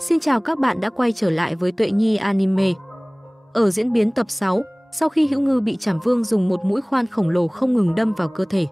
Xin chào các bạn đã quay trở lại với Tuệ Nhi Anime. Ở diễn biến tập 6, sau khi Hữu Ngư bị Trảm Vương dùng một mũi khoan khổng lồ không ngừng đâm vào cơ thể.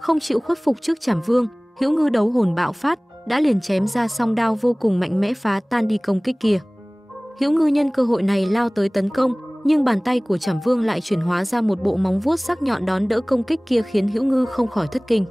Không chịu khuất phục trước Trảm Vương, Hữu Ngư đấu hồn bạo phát, đã liền chém ra song đao vô cùng mạnh mẽ phá tan đi công kích kia. Hữu Ngư nhân cơ hội này lao tới tấn công, nhưng bàn tay của Trảm Vương lại chuyển hóa ra một bộ móng vuốt sắc nhọn đón đỡ công kích kia khiến Hữu Ngư không khỏi thất kinh.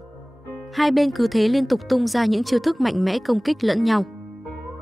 Hai bên cứ thế liên tục tung ra những chiêu thức mạnh mẽ công kích lẫn nhau.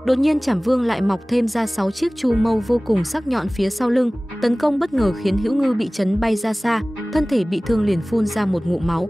Đột nhiên Trảm Vương lại mọc thêm ra 6 chiếc chu mâu vô cùng sắc nhọn phía sau lưng, tấn công bất ngờ khiến Hữu Ngư bị chấn bay ra xa, thân thể bị thương liền phun ra một ngụm máu.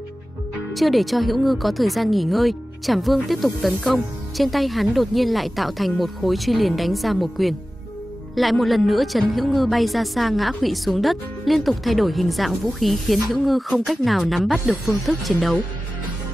Chưa để cho Hữu Ngư có thời gian nghỉ ngơi, Trảm Vương tiếp tục tấn công, trên tay hắn đột nhiên lại tạo thành một khối truy liền đánh ra một quyền. Lại một lần nữa chấn Hữu Ngư bay ra xa ngã khuỵu xuống đất, liên tục thay đổi hình dạng vũ khí khiến Hữu Ngư không cách nào nắm bắt được phương thức chiến đấu.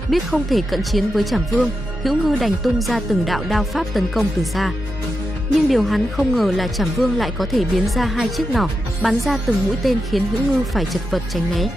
Biết không thể cận chiến với Trảm Vương, Hữu Ngư đành tung ra từng đạo đao pháp tấn công từ xa. Nhưng điều hắn không ngờ là Trảm Vương lại có thể biến ra hai chiếc nỏ, bắn ra từng mũi tên khiến Hữu Ngư phải chật vật tránh né.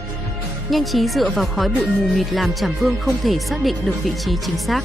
Nhanh trí dựa vào khói bụi mù mịt làm Trảm Vương không thể xác định được vị trí chính xác.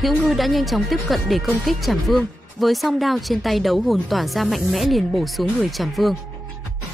Hữu Ngư đã nhanh chóng tiếp cận để công kích Trảm Vương, với song đao trên tay đấu hồn tỏa ra mạnh mẽ liền bổ xuống người Trảm Vương.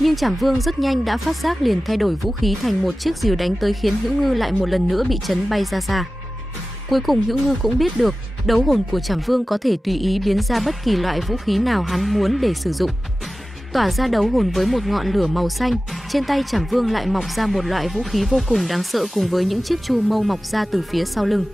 Nhưng Trảm Vương rất nhanh đã phát giác liền thay đổi vũ khí thành một chiếc rìu đánh tới khiến Hữu Ngư lại một lần nữa bị chấn bay ra xa. Cuối cùng Hữu Ngư cũng biết được, đấu hồn của Trảm Vương có thể tùy ý biến ra bất kỳ loại vũ khí nào hắn muốn để sử dụng. Tỏa ra đấu hồn với một ngọn lửa màu xanh, trên tay Trảm Vương lại mọc ra một loại vũ khí vô cùng đáng sợ cùng với những chiếc chu mâu mọc ra từ phía sau lưng.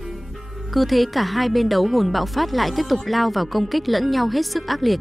Cứ thế cả hai bên đấu hồn bạo phát lại tiếp tục lao vào công kích lẫn nhau hết sức ác liệt.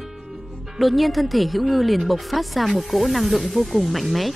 Đột nhiên thân thể Hữu Ngư liền bộc phát ra một cỗ năng lượng vô cùng mạnh mẽ,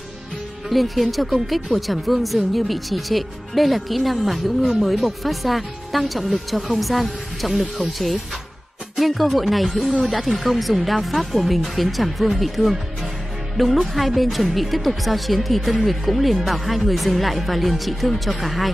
liền khiến cho công kích của Trảm Vương dường như bị trì trệ. Đây là kỹ năng mà Hữu Ngư mới bộc phát ra, tăng trọng lực cho không gian, trọng lực khống chế. Nhân cơ hội này Hữu Ngư đã thành công dùng đao pháp của mình khiến Trảm Vương bị thương. Đúng lúc hai bên chuẩn bị tiếp tục giao chiến thì Tân Nguyệt cũng liền bảo hai người dừng lại và liền trị thương cho cả hai.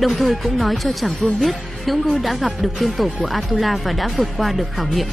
Đồng thời cũng nói cho Trảm Vương biết Hữu Ngư đã gặp được tiên tổ của Atula và đã vượt qua được khảo nghiệm.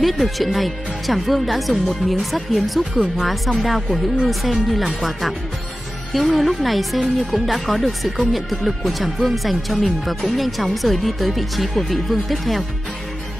Biết được chuyện này, Trảm Vương đã dùng một miếng sắt hiếm giúp cường hóa song đao của Hữu Ngư xem như làm quà tặng. Hữu Ngư lúc này xem như cũng đã có được sự công nhận thực lực của Trảm Vương dành cho mình và cũng nhanh chóng rời đi tới vị trí của vị vương tiếp theo.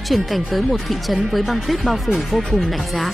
Chuyển cảnh tới một thị trấn với băng tuyết bao phủ vô cùng lạnh giá.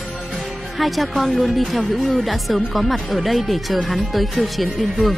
Hai cha con luôn đi theo Hữu Ngư đã sớm có mặt ở đây để chờ hắn tới khiêu chiến Uyên Vương.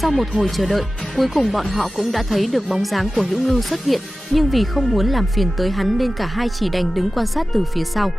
Sau một hồi chờ đợi, cuối cùng bọn họ cũng đã thấy được bóng dáng của Hữu Ngư xuất hiện, nhưng vì không muốn làm phiền tới hắn nên cả hai chỉ đành đứng quan sát từ phía sau.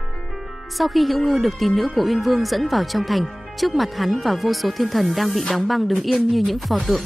Sau khi Hữu Ngư được tỷ nữ của Uyên Vương dẫn vào trong thành, trước mặt hắn và vô số thiên thần đang bị đóng băng đứng yên như những pho tượng.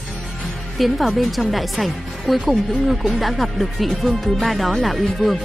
Tiến vào bên trong đại sảnh, cuối cùng Hữu Ngư cũng đã gặp được vị vương thứ ba đó là Uyên Vương.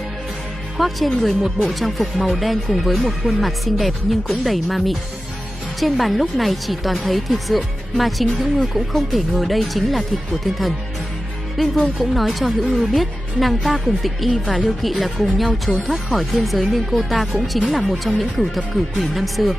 Khoác trên người một bộ trang phục màu đen cùng với một khuôn mặt xinh đẹp nhưng cũng đầy ma mị. Trên bàn lúc này chỉ toàn thấy thịt rượu, mà chính Hữu Ngư cũng không thể ngờ đây chính là thịt của thiên thần. Uyên Vương cũng nói cho Hữu Ngư biết, nàng ta cùng Tịch Y và Liêu Kỵ là cùng nhau trốn thoát khỏi thiên giới nên cô ta cũng chính là một trong những cửu thập cửu quỷ năm xưa.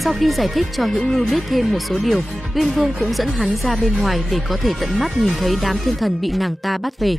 Sau khi giải thích cho Hữu Ngư biết thêm một số điều, Uyên Vương cũng dẫn hắn ra bên ngoài để có thể tận mắt nhìn thấy đám thiên thần bị nàng ta bắt về.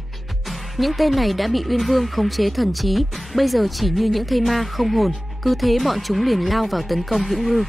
Những tên này đã bị Uyên Vương khống chế thần trí, bây giờ chỉ như những thây ma không hồn, cứ thế bọn chúng liền lao vào tấn công Hữu Ngư.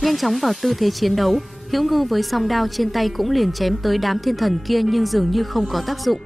Nhanh chóng vào tư thế chiến đấu, Hữu Ngư với song đao trên tay cũng liền chém tới đám thiên thần kia nhưng dường như không có tác dụng.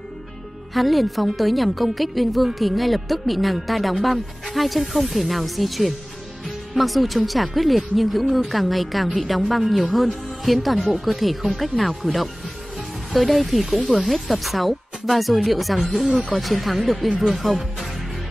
Hắn liền phóng tới nhằm công kích Uyên Vương thì ngay lập tức bị nàng ta đóng băng, hai chân không thể nào di chuyển. Mặc dù chống trả quyết liệt nhưng Hữu Ngư càng ngày càng bị đóng băng nhiều hơn, khiến toàn bộ cơ thể không cách nào cử động. Tới đây thì cũng vừa hết tập 6, và rồi liệu rằng Hữu Ngư có chiến thắng được Uyên Vương không?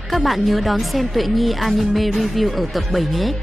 Các bạn nhớ đón xem Tuệ Nhi Anime Review ở tập 7 nhé!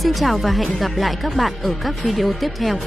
Xin chào và hẹn gặp lại các bạn ở các video tiếp theo.